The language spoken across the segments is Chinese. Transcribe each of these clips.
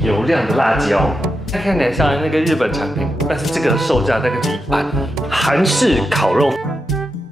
油亮的辣椒，它看起来像那个日本产品，但是这个售价大概是一半。韩式烤肉，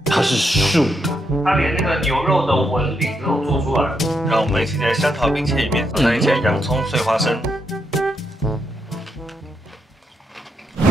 它是素的，它连那个牛肉的纹理都有做出来。让我们一起在香草冰淇淋里面放一些洋葱碎花生。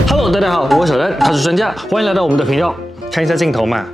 Hello，大家好，我是小丹，他是专家，欢迎来到我们的频道。看一下镜头嘛。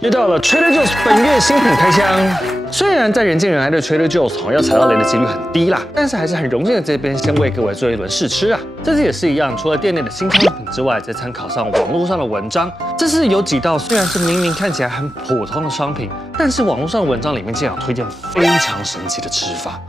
又到了 Trader Joe's 本月新品开箱。虽然在人见人爱的 Trader Joe's 好像要踩到雷的几率很低啦，但是还是很荣幸的这边先为各位做一轮试吃啊。这次也是一样，除了店内的新商品之外，再参考上网络上的文章。这次有几道虽然是明明看起来很普通的商品，但是网络上的文章里面竟然推荐非常神奇的吃法。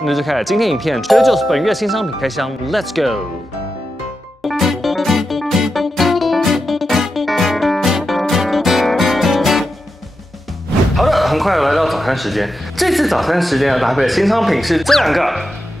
那就开始今天影片 Trader Joe's 本月新商品开箱，Let's go。餐时间，这次早餐时间要搭配的新商品是这两个，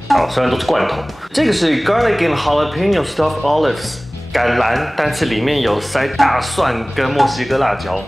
哦，虽然都是罐头，这个是 garlic and jalapeno stuffed olives 橄榄，但是里面有塞大蒜跟墨西哥辣椒。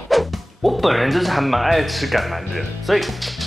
我本人就是还蛮爱吃橄榄的人，所以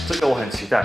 这个我很期待。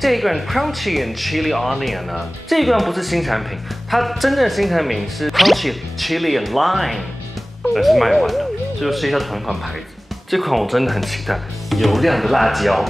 这一罐 crunchy and chili onion 呢，这一罐不是新产品，它真正的新产品是 crunchy chili and lime，但是卖完了，就是一下同一款牌子。这款我真的很期待，油亮的辣椒，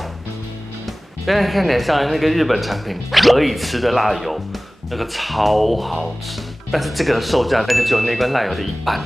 现在看起来像那个日本产品，可以吃的辣油，那个超好吃。但是这个售价大概只有那罐辣油的一半。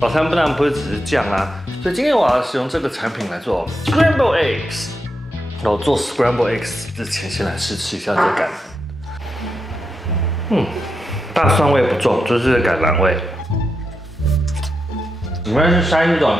早餐不但不是只是酱啦，所以今天我要使用这个产品来做 scramble eggs。然后做 scramble eggs 之前，先来试吃一下这个。嗯，大蒜味不重，就是橄榄味。里面是塞那种。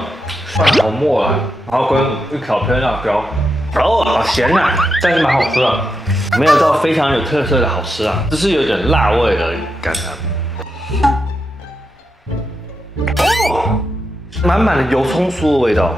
蒜头末啊，然后跟一小片辣椒，哦，好咸呐，但是蛮好吃的，没有到非常有特色的好吃啊，只是有点辣味的感觉。哦，满满的油葱酥的味道，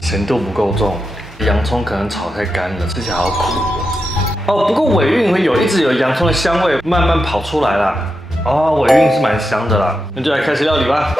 咸度不够重，洋葱可能炒太干了，吃起来好苦。哦，不过尾韵会有，一直有洋葱的香味慢慢跑出来了。哦，尾韵是蛮香的啦，那就来开始料理吧。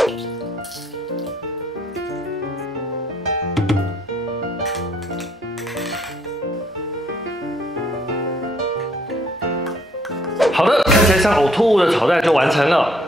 好的，看起来像呕吐物的炒蛋就完成了。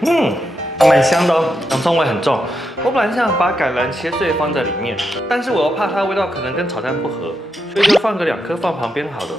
嗯，蛮香的哦，洋葱味很重。我本来想把橄榄切碎放在里面，但是我又怕它的味道可能跟炒蛋不合，所以就放个两颗放旁边好了。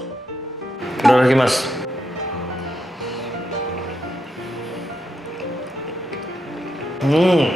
いただきます。嗯，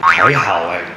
还好哎。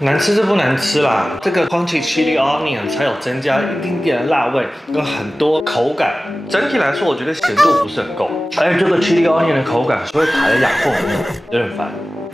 难吃是不难吃啦，这个 crunchy chili onion 才有增加一丁点的辣味跟很多口感。整体来说，我觉得咸度不是很够，而且这个 chili onion 的口感是会卡在牙缝里面，有点烦。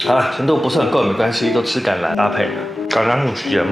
好了，咸度不是很够也没关系，都吃橄榄搭配，橄榄很咸，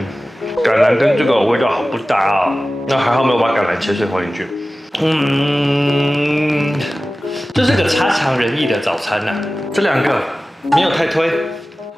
橄榄跟这个味道好不搭啊。那还好没有把橄榄切碎放进去。嗯，这是个差强人意的早餐呐。这两个没有太推，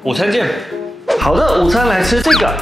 午餐见。好的，午餐来吃这个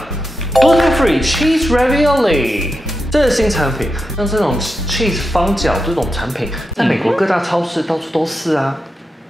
gluten-free cheese ravioli，这是新产品。像这种 cheese 方角这种产品，在美国各大超市到处都是啊。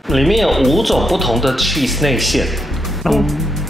里面有五种不同的 cheese 内馅，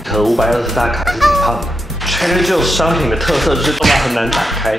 和五百二十大卡是挺胖的。Trader Joe's 商品的特色就是它很难打开。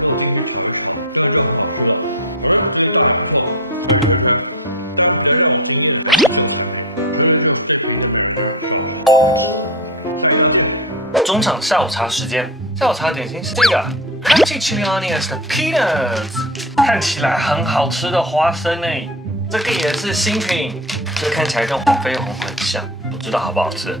中场下午茶时间，下午茶点心是这个 Crunchy Chili Onions 的 Peanuts，看起来很好吃的花生诶，这个也是新品，这看起来跟黄飞鸿很像，不知道好不好吃。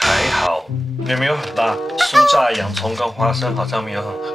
还好，也没有很辣，酥炸洋葱跟花生好像没有很合。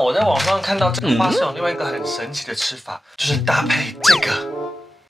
我在网上看到这个花生有另外一个很神奇的吃法，就是搭配这个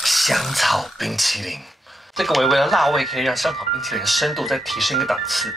香草冰淇淋。这个微微的辣味可以让香草冰淇淋深度再提升一个档次，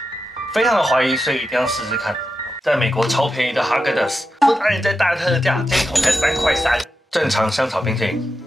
非常的怀疑，所以一定要试试看。在美国超便宜的哈根达斯，不然你在大特价，这一桶才三块三。正常香草冰淇淋，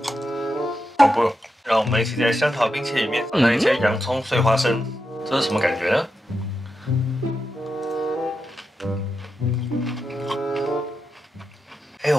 哦不，让我们一起在香草冰淇淋里面放一些洋葱碎花生，这是什么感觉呢？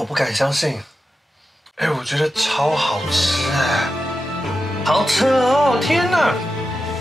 不敢相信，哎，我觉得超好吃哎。好吃哦！天哪，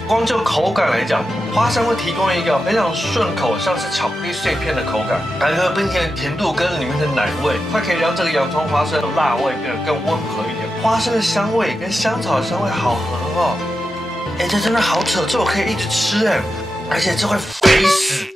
光就口感来讲，花生会提供一个非常顺口，像是巧克力碎片的口感，还和冰淇淋的甜度跟里面的奶味，它可以让这个洋葱花生的辣味变得更温和一点。花生的香味跟香草的香味好合哦！哎，这真的好扯，这我可以一直吃哎，而且这会肥死，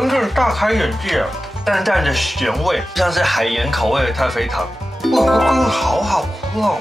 真是大开眼界啊！淡淡的咸味，像是海盐口味的太妃糖。哇，真的好好吃哦！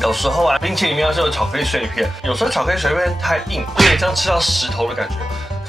有时候啊，冰淇淋里面是有巧克力碎片，有时候巧克力碎片太硬，有点像吃到石头的感觉。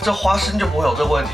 这花生就不会有这个问题，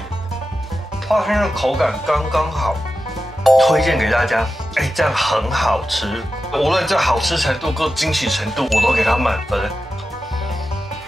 花生的口感刚刚好，推荐给大家。哎，这样很好吃，无论这好吃程度跟惊喜程度，我都给它满分。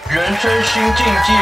人生新境界，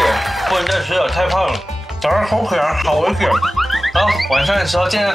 不能再吃了，太胖了。早上口渴啊，好危险。好，晚上的时候见。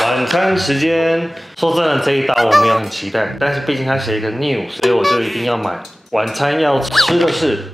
晚餐时间，说真的，这一道我没有很期待，但是毕竟它写一个 new，所以我就一定要买。晚餐要吃的是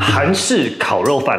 韩式烤肉饭，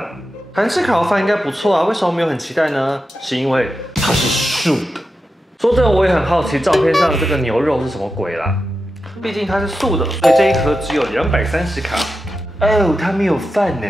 韩式烤肉饭应该不错啊，为什么没有很期待呢？是因为它是素的。说真的，我也很好奇照片上这个牛肉是什么鬼啦，毕竟它是素的，所以这一盒只有两百三十卡。哦，它没有饭呢，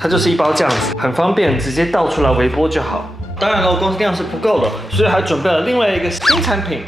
它就是一包这样子，很方便，直接倒出来微波就好。当然了，公司量是不够的，所以还准备了另外一个新产品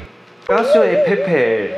，Casio e Pepe，。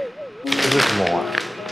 这是什么啊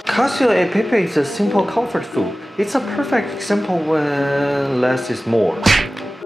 ？Casio e Pepe is a simple comfort food. It's a perfect example when less is more.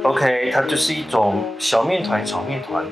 OK，它就是一种小面团，小面团。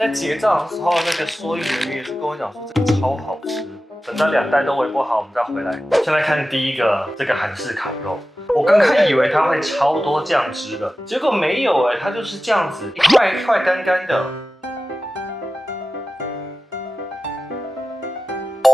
在结账的时候，那个收银员也是跟我讲说这个超好吃。等到两袋都微波好，我们再回来。先来看第一个，这个韩式烤肉。我刚刚以为它会超多酱汁的，结果没有哎，它就是这样子，一块一块干干的，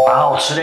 蛮好吃的。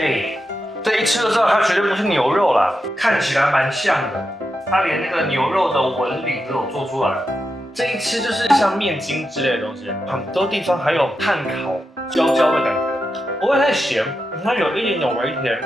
这一吃就知道它绝对不是牛肉啦，看起来蛮像的，它连那个牛肉的纹理都有做出来。这一吃就是像面筋之类的东西，很多地方还有炭烤焦焦的感觉，不会太咸，它有一点点微甜。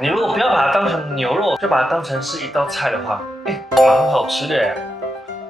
你如果不要把它当成牛肉，就把它当成是一道菜的话，哎，蛮好吃的哎，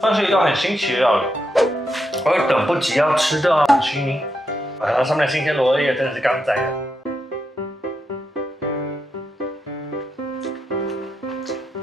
算是一道很新奇的料理。我也等不及要吃到青泥，啊，它上面的新鲜罗勒叶真的是刚摘的，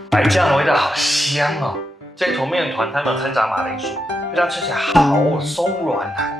白酱的味道好香哦。这坨面团它没有掺杂马铃薯。它吃起来好松软啊，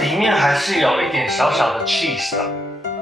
里面还是有一点小小的 cheese 的，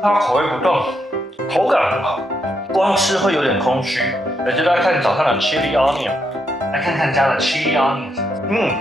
它口味不重，口感很好，光吃会有点空虚。也就来看早上的 chili onion，来看看加的 chili onion，嗯，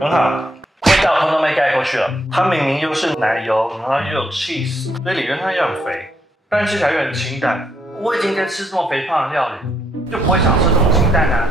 很好，味道通通被盖过去了。它明明又是奶油，然后又有 cheese，所以理论上又很肥，但吃起来又很清淡。我已经在吃这么肥胖的料理，就不会想吃这么清淡啊。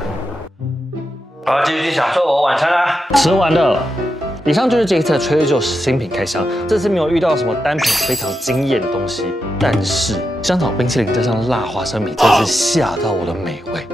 好，继续享受我晚餐啦！吃完了，以上就是这一次的 Trader Joe's 新品开箱。这次没有遇到什么单品非常惊艳的东西，但是香草冰淇淋加上辣花生米，真是吓到我的美味，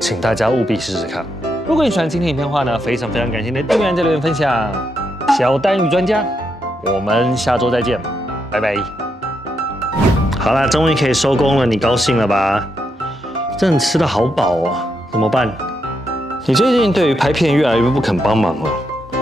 请大家务必试试看。如果你喜欢今天影片的话呢，非常非常感谢你的订阅、留言、分享。小丹与专家，我们下周再见，拜拜。好啦，终于可以收工了，你高兴了吧？真的吃的好饱哦，怎么办？你最近对于拍片越来越不肯帮忙了，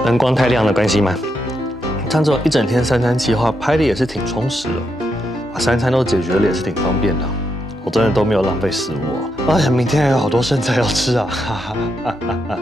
灯光太亮的关系吗？像这种一整天三餐计划拍的也是挺充实的，把三餐都解决了也是挺方便的，我真的都没有浪费食物。哎呀，明天还有好多剩菜要吃啊！哈哈哈哈哈。